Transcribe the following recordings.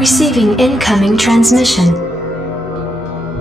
Receiving incoming transmission.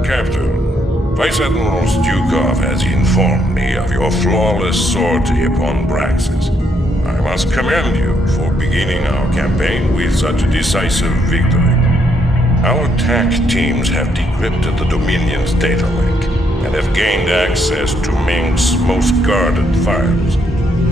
Captain, Vice Admiral Stukov has informed me of your flawless sortie upon Braxis. I must commend you for beginning our campaign with such a decisive victory. Our TAC teams have decrypted the Dominion's data link and have gained access to Mengsk's most guarded files.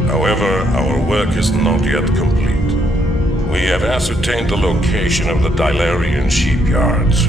However, our work is not yet complete. We have ascertained the location of the Dylarian shipyards.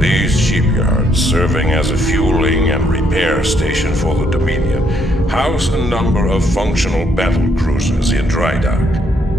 These shipyards, serving as a fueling and repair station for the Dominion, house a number of functional battle cruisers in dry dock.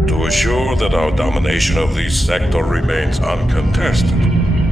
To assure that our domination of this sector remains uncontested,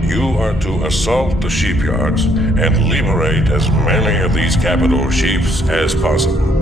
you are to assault the shipyards and liberate as many of these capital ships as possible.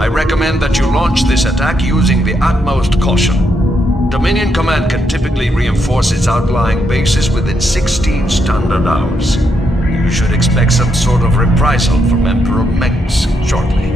I recommend that you launch this attack using the utmost caution. Dominion Command can typically reinforce its outlying bases within 16 standard hours. You should expect some sort of reprisal from Emperor Mengsk shortly.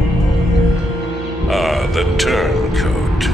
Ah, the turncoat.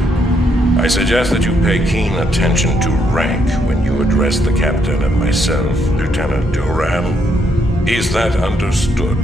I suggest that you pay keen attention to rank when you address the captain and myself, Lieutenant Duran. Is that understood?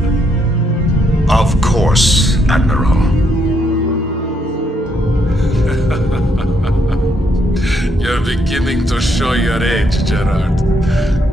Of course, Admiral. You're beginning to show your age, Gerard.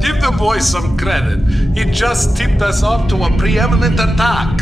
Give the boy some credit. He just tipped us off to a preeminent attack.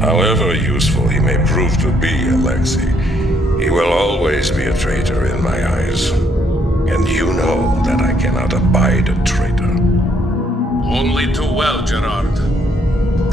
However useful he may prove to be, Alexei, he will always be a traitor in my eyes. And you know that I cannot abide a traitor. Only too well, Gerard.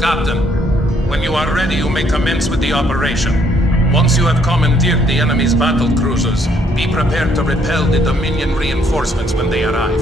Captain, when you are ready, you may commence with the operation. Once you have commandeered the enemy's battle cruisers, be prepared to repel the Dominion reinforcements when they arrive.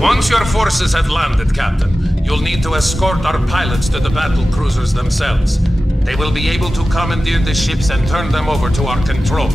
Once your forces have landed, Captain, you'll need to escort our pilots to the battle cruisers themselves. They will be able to commandeer the ships and turn them over to our control.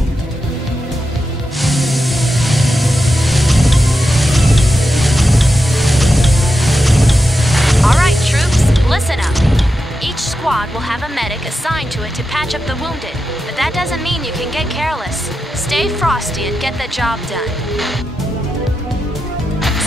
Have a medic assigned to it to patch up the wounded, but that doesn't mean you can get careless. Stay frosty and get the job done.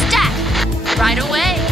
Stat! Right away!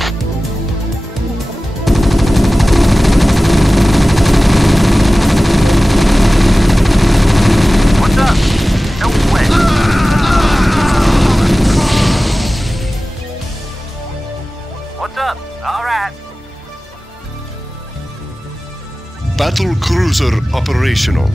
Battle cruiser operational.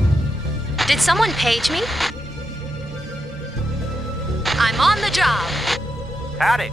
Did someone page me? I'm on the job. Howdy.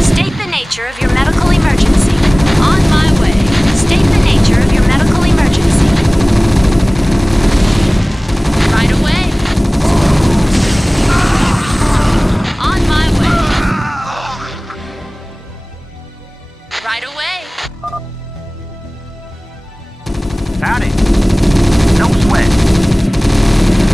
State the nature of your medical emergency.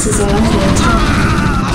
Up? Your forces are under attack.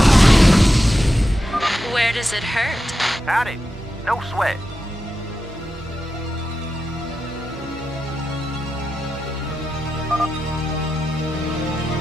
Where does it hurt? Howdy. No sweat.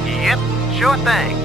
Yep, sure thing.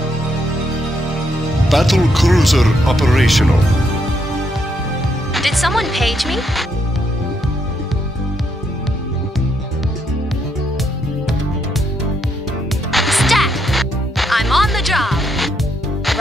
Battle cruiser operational. Did someone page me?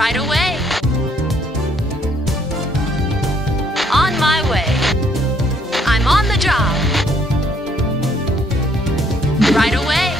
Right away. On my way. I'm on the job. Right away.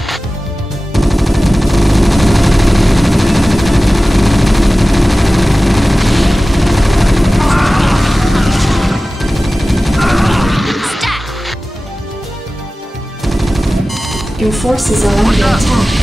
Your forces are under attack.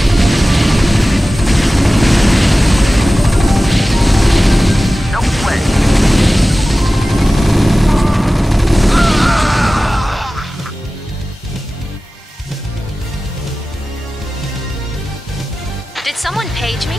Someone page me?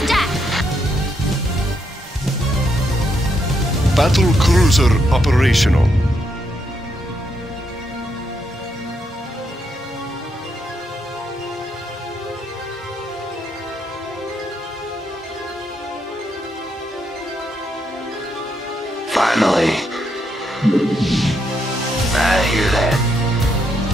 Stat! Battle cruiser operational.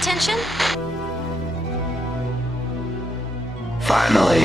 Attention? Finally.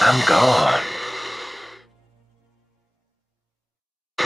I'm gone.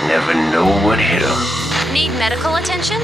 Never know what hit him. Need medical attention?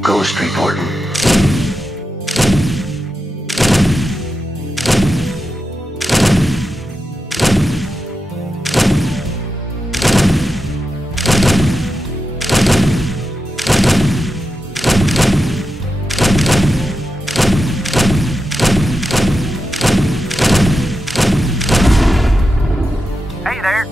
Ghost reporting.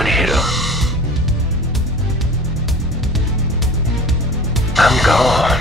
What hit him. I'm gone.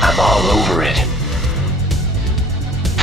I'm all over it.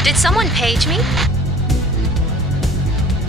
Did someone page me?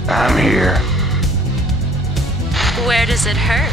I'm here. Where does it hurt?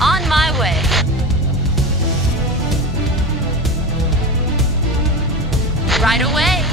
On my way. Right away.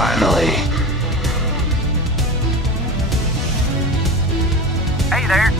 Finally. Hey there.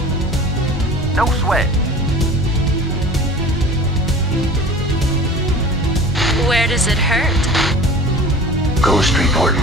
No sweat. Where does it hurt? Ghost reporting.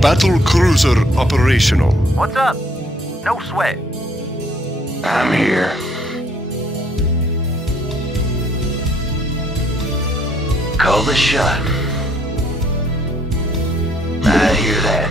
Battle cruiser operational. What's up? No sweat. I'm here. Call the shot. I hear that.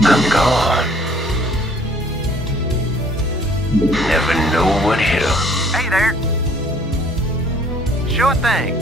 I'm gone. Never know what hit him. Hey there. Sure thing.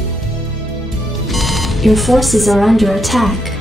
Your forces are under attack.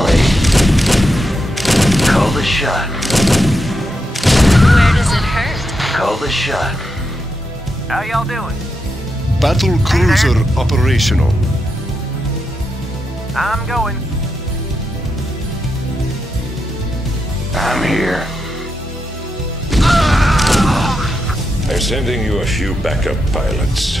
few backup pilots.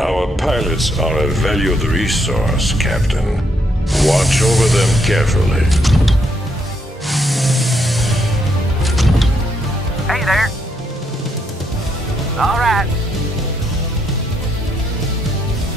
Our pilots are a valued resource, Captain. Watch over them carefully. Hey there. All right.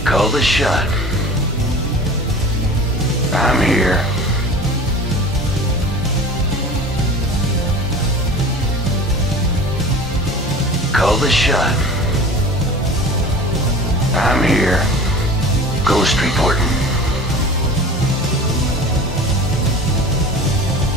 Call the shot. I'm here. Call the shot. I'm here. Ghost reporting.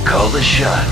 Call the shot.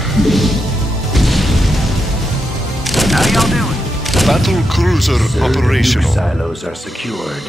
How y'all doing? Battle cruiser Sir, the nuke operational. silos are secured.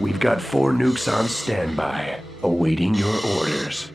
We've got four nukes on standby, awaiting your orders.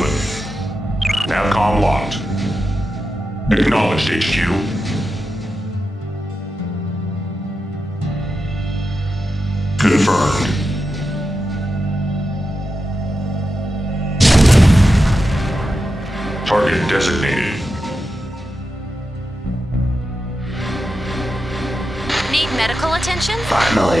Need medical attention? Finally.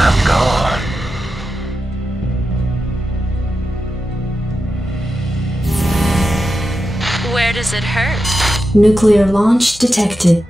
I'm gone. Where does it hurt? Nuclear launch detected.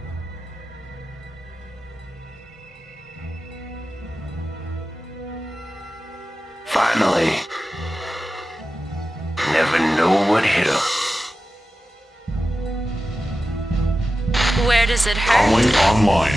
Where does it hurt? Comlink online.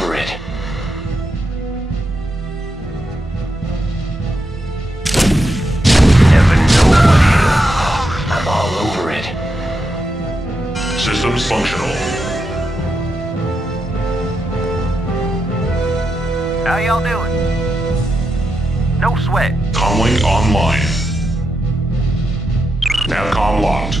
Locked.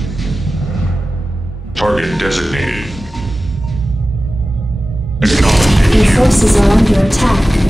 Target designated. Acknowledged. Your forces are under attack.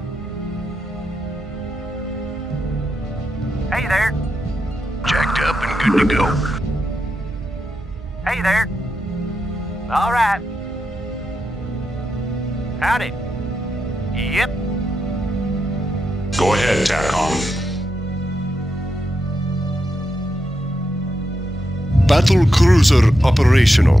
Operational.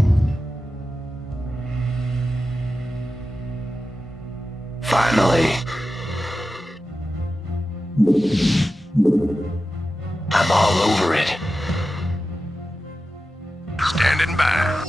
Finally. I'm all over it. Standing by.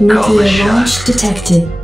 Nuclear launch detected.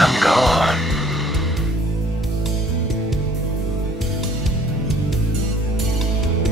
I'm gone.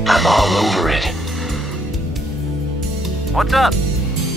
I'm all over it. What's up?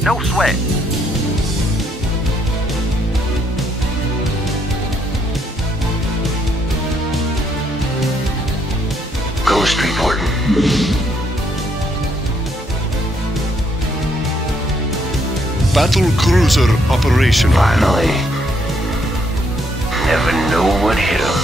No sweat. Ghost reporting. Battle cruiser operation. Finally. Never know what hit him.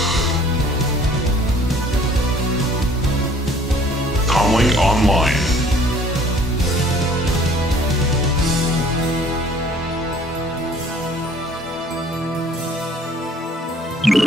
Comlink online.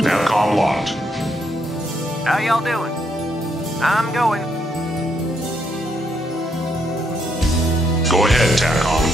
Capcom locked. How y'all doing? I'm going. Go ahead, TACOM.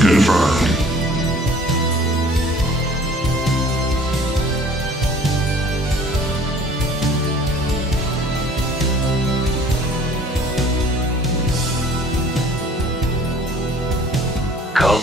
Confirmed.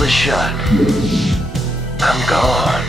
Shot. I'm gone.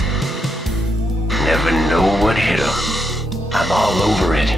Never know what hit him. I'm all over it.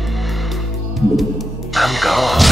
I'm gone.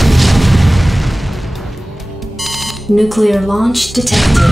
Nuclear launch detected.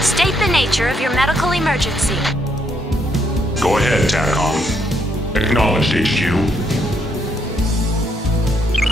State the nature of your medical emergency. Go ahead, TACOM. Acknowledged, HQ.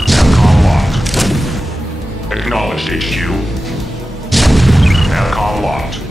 Capcom locked. Acknowledged, HQ. Capcom locked.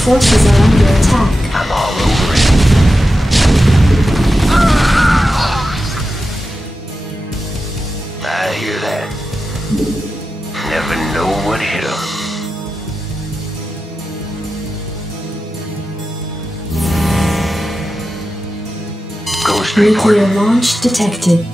Forces are under attack. I'm all over it. I hear that. Never know what hit him. Nuclear launch detected.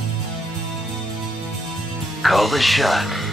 Call the shot.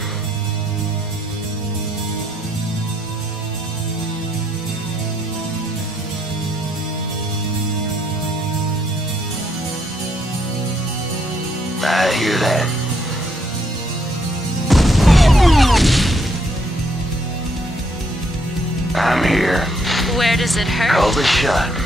Hurt?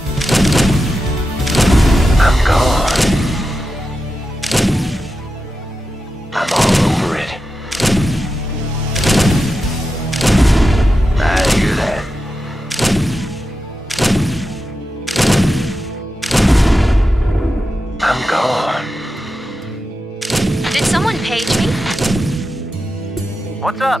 What's up?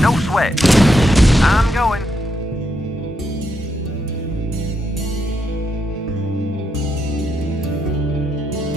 No sweat. I'm going.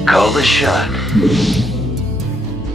Call the shot.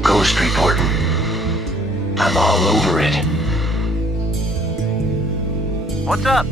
Ghost reporting. I'm all over it. What's up?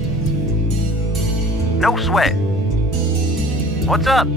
No sweat. What's up?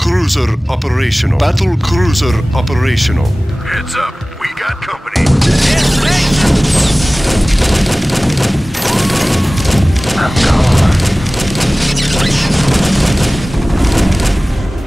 Cruiser operational. Battle cruiser operational. Heads up, we got company. I'm gone.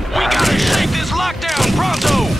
We gotta shake this lockdown pronto!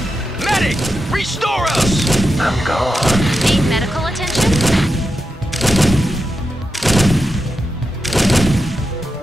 Medic, restore us! I'm gone. Need medical attention?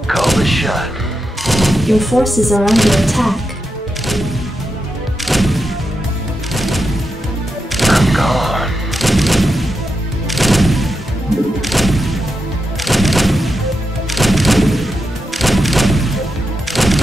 Call the shot. Your forces are under attack. I'm gone.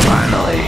Finally.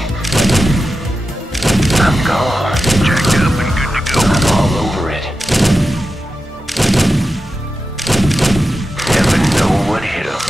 I'm gone. Jacked up and good to go. I'm all over it. Never know what hit him.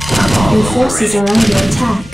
I'm all Your forces it. are under attack.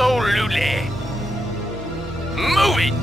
Absolutely. Move it!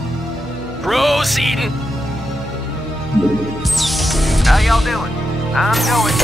Proceeding. How y'all doing? I'm going.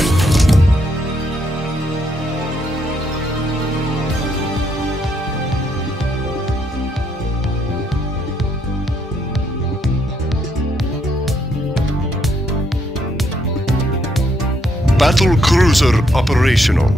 Battle cruiser operational.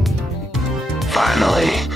Finally.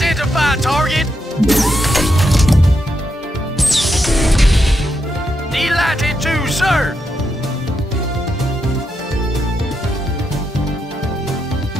Identify target. Delighted to, sir.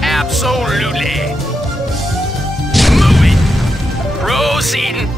Absolutely. Move it. Proceeding.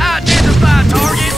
Identify target.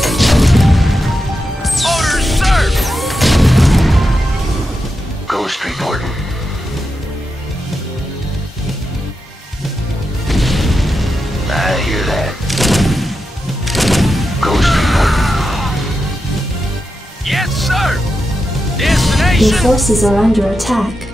Destination. forces are under attack.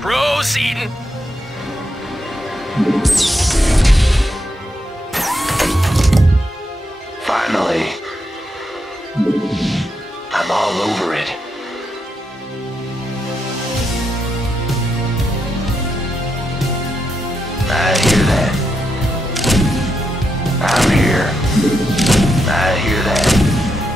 Proceeding.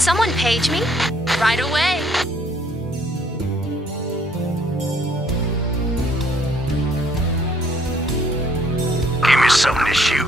Someone page me? Right away. Give me something to shoot.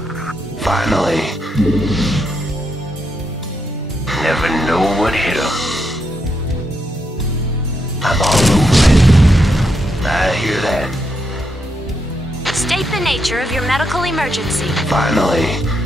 Finally. Never know what hit him. I'm all over it. I hear that. State the nature of your medical emergency. Finally.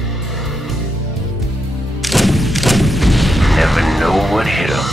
Never know what hit him.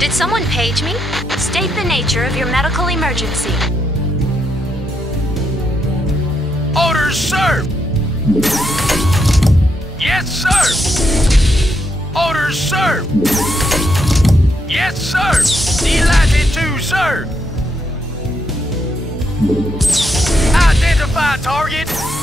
Did someone page me? State the nature of your medical emergency. Orders, sir. Yes, sir. Orders, sir. Yes, sir. Delighted to, sir. Identify target.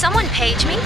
Someone page me?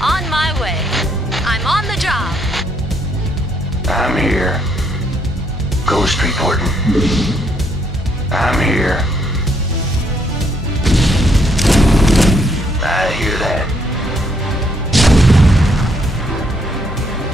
On my way. I'm on the job. I'm here. Ghost reporting. I'm here. I hear that.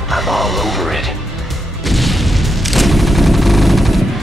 I'm all over it.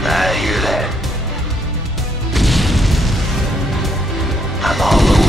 I hear that. I'm all I'm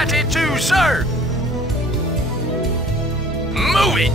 Ready to serve? Move it!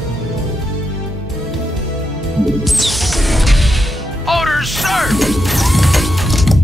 Orders, sir!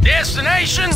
Destination?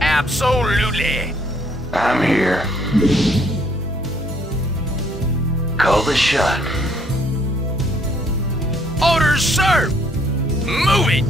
Absolutely! I'm here. Call the shot. Orders, sir! Move it!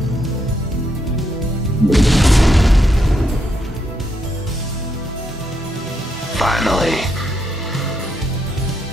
Finally.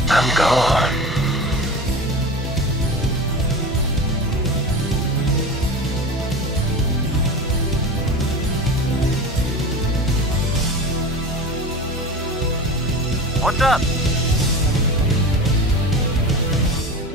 I'm gone. What's up?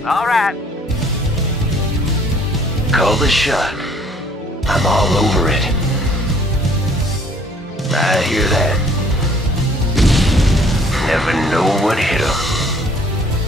All right. Call the shot. I'm all over it. I hear that. Never know what hit him.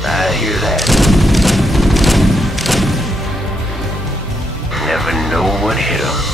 I hear that. Never know what hit 'em.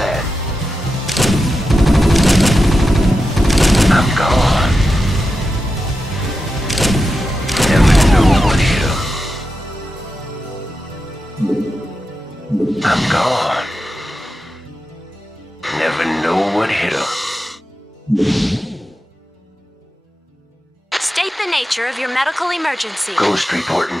Emergency. Ghost reporting.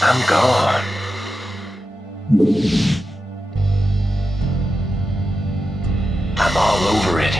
I'm gone. I'm all over it.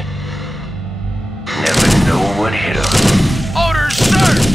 Never know what hit hit 'em. Orders served!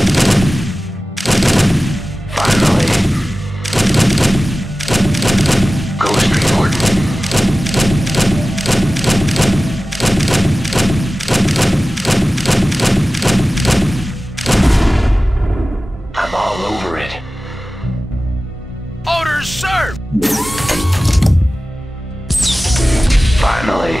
Finally.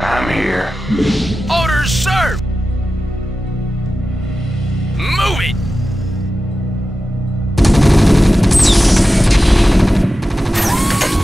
I'm here. Orders served! Move it!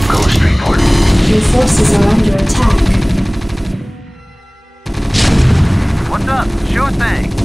Ghost reporting. Your forces are under attack. What's up? Sure thing.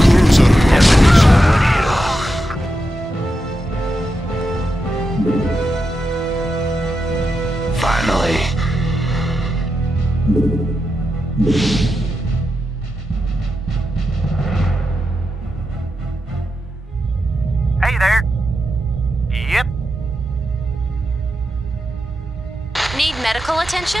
Need medical attention?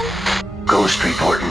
Ghost reporting.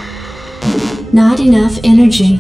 Not enough energy.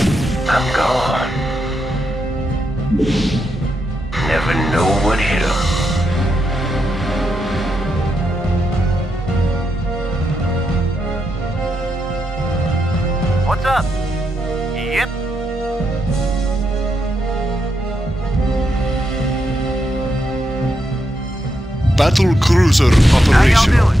How y'all doing?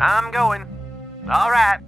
I'm going. All right.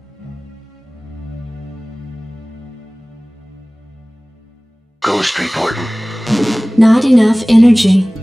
Ghost reporting. Not enough energy.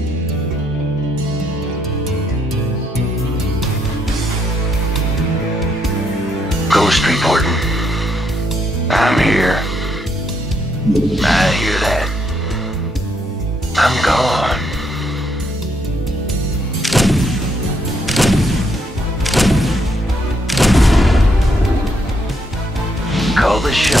The shot.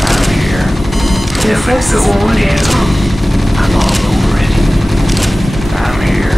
I'm here. Your forces are attack. I'm all over it. I'm here.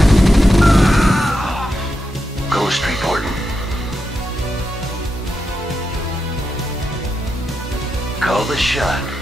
Ghost reporting. Call the shot.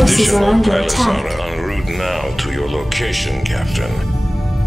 Forces are Additional under pilots attack. are en route now to your location, Captain.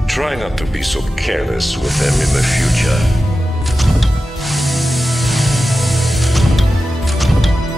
Try not to be so careless with them in the future.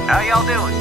How y'all doing?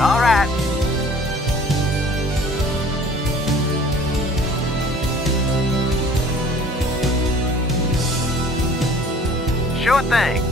All right. Sure thing.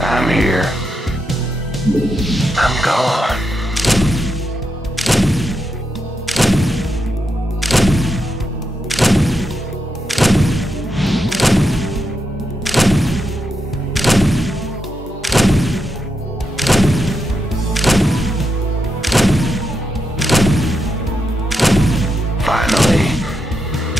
I'm here. I'm gone.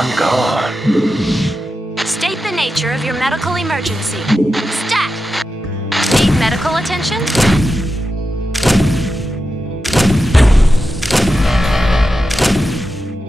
I'm gone. State the nature of your medical emergency. Stat! Need medical attention?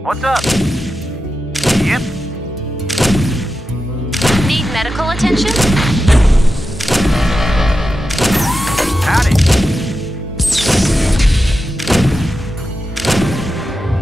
What's up? Yep. Need medical attention? Howdy.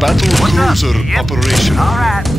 Battle cruiser Yep. operational. All right.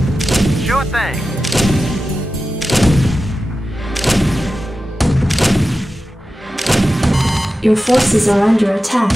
Sure thing. Your forces are under attack.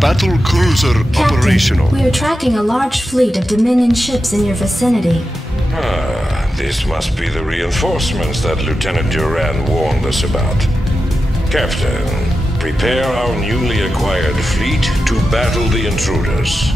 Battle cruiser Captain, operational. we are tracking a large fleet of Dominion ships in your vicinity. Ah, this must be the reinforcements that Lieutenant Duran warned us about. Captain, prepare our newly acquired fleet to battle the intruders.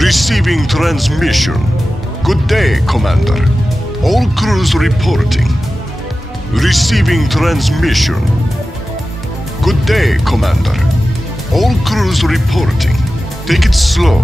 Receiving transmission. Good day, Commander. All crews reporting. Receiving transmission. Good day, Commander. All crews reporting. Take it slow.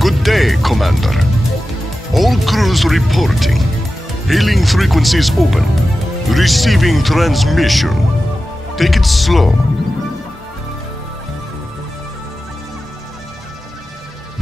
Good day, Commander. All crews reporting. Hailing frequencies open. Receiving transmission. Take it slow.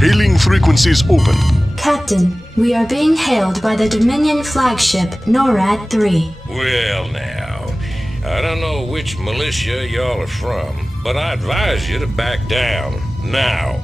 Hailing frequencies open. Captain, we are being hailed by the Dominion flagship NORAD 3. Well, now, I don't know which militia y'all are from, but I advise you to back down. Now.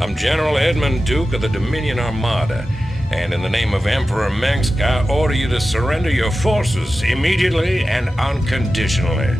I'm General Edmund Duke of the Dominion Armada, and in the name of Emperor Mengsk, I order you to surrender your forces immediately and unconditionally.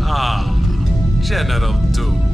Ah, General Duke.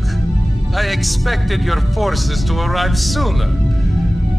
I expected your forces to arrive sooner.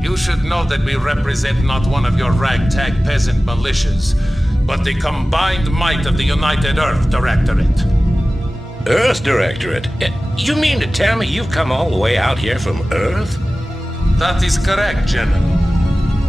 You should know that we represent not one of your ragtag peasant militias, but the combined might of the United Earth Directorate. Earth Directorate? Eh, You mean to tell me you've come all the way out here from Earth? That is correct, General.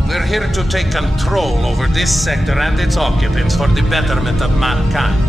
We're here to take control over this sector and its occupants for the betterment of mankind.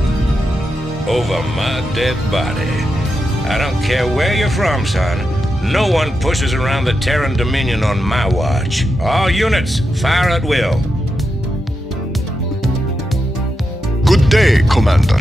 Over my dead body. I don't care where you're from, son. No one pushes around the Terran Dominion on my watch. All units, fire at will. Good day, Commander.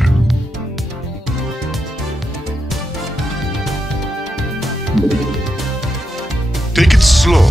Take it slow.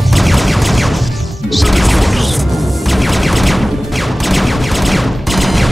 Set a course.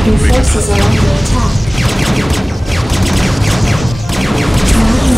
Your forces are under attack. Not enough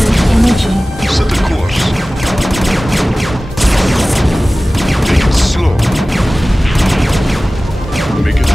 energy. Set a course. Take it slow. Make it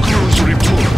crews report.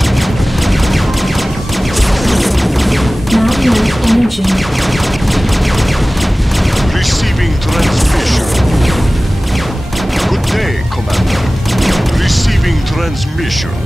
Not enough energy. Receiving transmission. Good day, Commander. Receiving transmission.